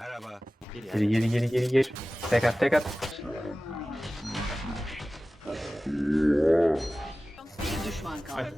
Merhaba. Geri geri geri geri geri. Tek at tek at. Bir düşman kaldı.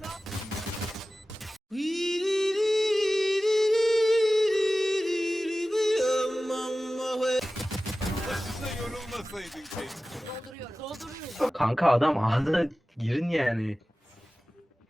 Kanka adam ağzına girin yani.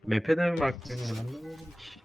Map'e de mi baktın?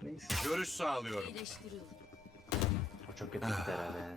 Neyse. Görüş sağlıyorum. Çok kötü gitti herhalde. yani.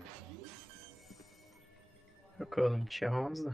Yok oğlum bir şey yapamaz da.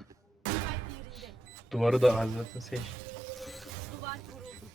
Duvarı da var zaten seç. Duvar kuruldu.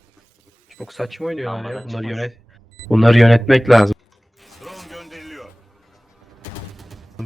Çok saçma oynuyorlar ya. Bunları çıkmaz. yönet. Bunları yönetmek lazım. Drone gönderiliyor.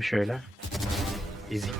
Şöyle. Ezik.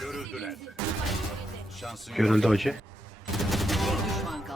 Görüldüler. Şansın yok. Görüldü hoca.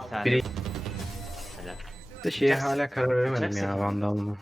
Bir tane. Biri De şeye hala karar veremedim ya Vandal mı?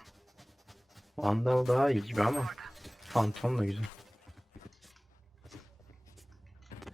Vandal daha iyi gibi ama Phantom da güzel.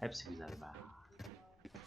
Hepsi güzel be.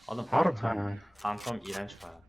Oğlum Harbi Phantom, ha. Phantom iğrenç para.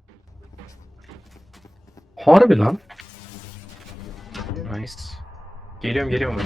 Harbi lan. Nice. Geliyorum geliyorum.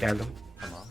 Geldim. Tamam.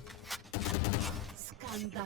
Skandal.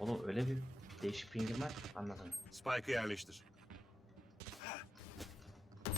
Oğlum öyle bir değişik pingim var anladım. Spike'ı yerleştir.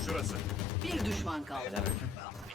Şurası. Bir düşman kaldı.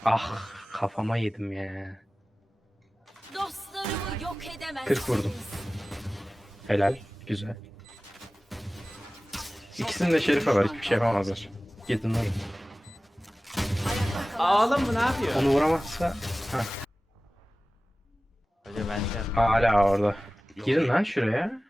Ah kafama yedim ya. Dostlarımı yok edemezsiniz. 40 vurdum. Helal. Güzel. İkisinin de şerife var. Hiçbir şey yapamazlar. Gidin vurun. Oğlum bu ne yapıyor? Onu vuramazsa Hoca ben şey yap- hala orada. Girin lan şuraya.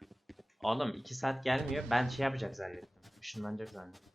Oğlum 2 saat gelmiyor. Ben şey yapacak zannettim. Işınlanacak zannettim.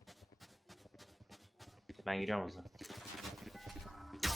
Ben giriyorum o zaman.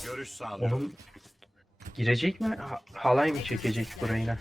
Görüş sağlıyorum. Onun girecek mi? Ha- halay mı çekecek burayına?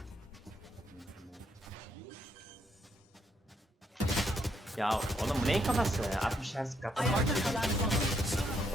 Ya oğlum bu neyin kafası? 60 Hz son.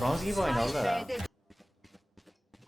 Bronz gibi oyna oğlum.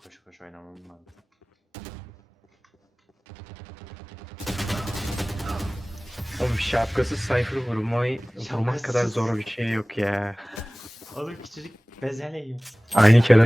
Koş koş oynamam lazım. Oğlum şapkasız Cypher vurmayı vurmak kadar zor bir şey yok ya. Oğlum küçücük bezelye gibi. Aynı kere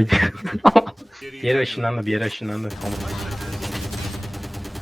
bir yere ışınlandı bir yere ışınlandı. Tamam.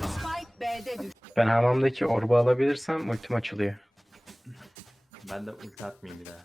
Spike B'de düştü. Ben hamamdaki orba alabilirsem ultim açılıyor. Ben de ulti atmayayım bir daha.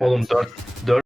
Oğlum 4 4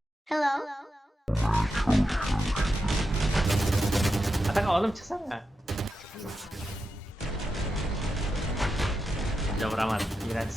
Atak oğlum çıksana. Ya vuramaz. İğrenç.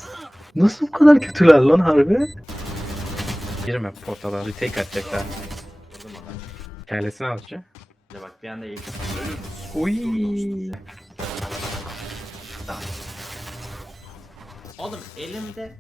Nasıl bu kadar kötüler lan harbi? Girme portala retake atacaklar. Kellesini alacak. Ya bak bir anda iyi. Uy. Oğlum elimde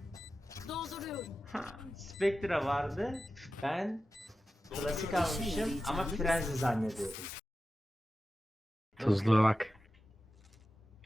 Dolduruyorum. ha, Spectra vardı. Ben klasik almışım ama Frenzy zannediyordum. Tuzluğa bak.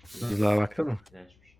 Tuzluğa baktın mı? İğrençmiş.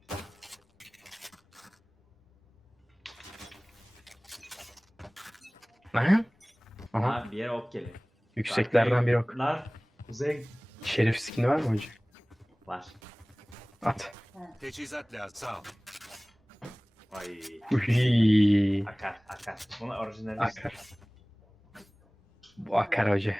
Aha. Aha. Aha bir yere ok geliyor. Yükseklerden bir ok. Nar kuzeye gitti. Şerif skin'i var mı hocam? Var. At. Teçhizat lazım. Sağ ol. Ay. Uy. Akar akar. Bunu orijinal Akar. Bu akar hoca.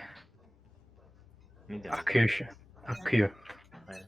Ne diyor? Akıyor şu. an. Akıyor. Aynen.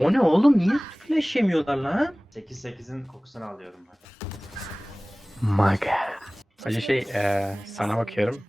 O ne oğlum? Niye flash yemiyorlar lan? 8-8'in kokusunu alıyorum ben. Maga. Hacı şey eee, sana bakıyorum.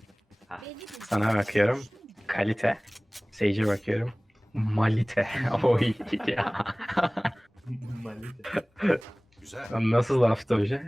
Sana bakıyorum. Kalite. Sage'e bakıyorum. Malite. Oy ya. Malite. Güzel. Nasıl laftı hoca?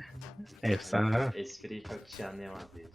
Efsane ha. Espriyi çok kişi anlayamaz diye.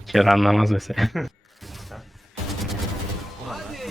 Bir kere anlamaz mesela.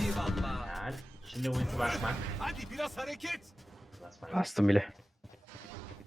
Yani şimdi ulti basmak. Hadi biraz hareket. Basmak. Bastım bile.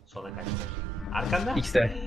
Sola kaç. Arkanda. X'de.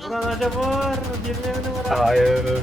Vuran hoca vur. Birbirini vur. Hayır. Vur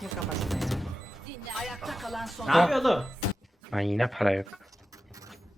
şunu kafasına ya. Dinle. Ayakta kalan son. Ne yapıyor oğlum? Lan yine para yok.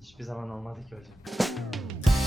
Hiçbir zaman olmadı ki hocam.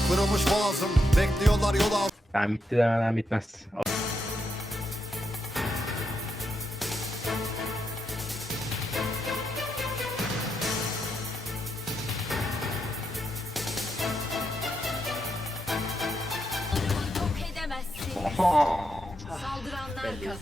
Kırılmış boğazım Bekliyorlar yol altı Ben bitti demeden bitmez. 어.